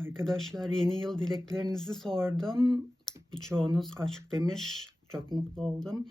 Arkadaşlar yeni yıl dileklerinizi sordum. Birçoğunuz aşk demiş. Çok mutlu oldum.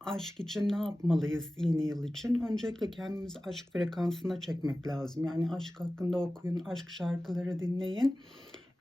Aşk için ne yapmalıyız yeni yıl için? Öncelikle kendimizi aşk frekansına çekmek lazım. Yani aşk hakkında okuyun, aşk şarkıları dinleyin.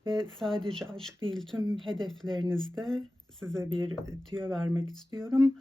Ve sadece aşk değil tüm hedeflerinizde size bir tüyo vermek istiyorum.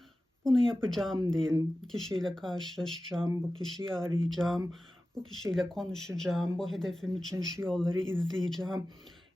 Bunu yapacağım deyin. Bu kişiyle karşılaşacağım, bu kişiyi arayacağım, bu kişiyle konuşacağım, bu hedefim için şu yolları izleyeceğim.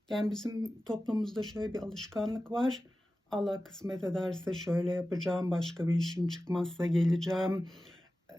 Yani bizim toplumumuzda şöyle bir alışkanlık var. Allah kısmet ederse şöyle yapacağım, başka bir işim çıkmazsa geleceğim,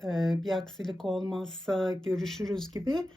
eee, bir aksilik olmazsa görüşürüz gibi.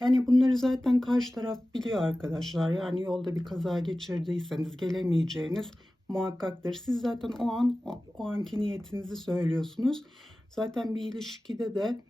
Yani bunları zaten karşı taraf biliyor arkadaşlar. Yani yolda bir kaza geçirdiyseniz gelemeyeceğiniz muhakkaktır. Siz zaten o an o, o anki niyetinizi söylüyorsunuz. Zaten bir ilişkide de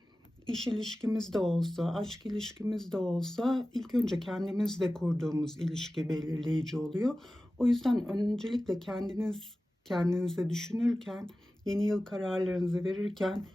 iş ilişkimiz de olsa, aşk ilişkimiz de olsa ilk önce kendimizle kurduğumuz ilişki belirleyici oluyor. O yüzden öncelikle kendiniz kendinize düşünürken, yeni yıl kararlarınızı verirken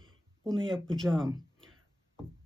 bunu yapacağım,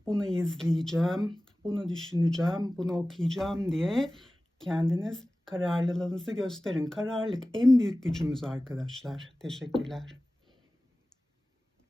bunu izleyeceğim, bunu düşüneceğim, bunu okuyacağım diye kendiniz kararlılığınızı gösterin. Kararlılık en büyük gücümüz arkadaşlar. Teşekkürler.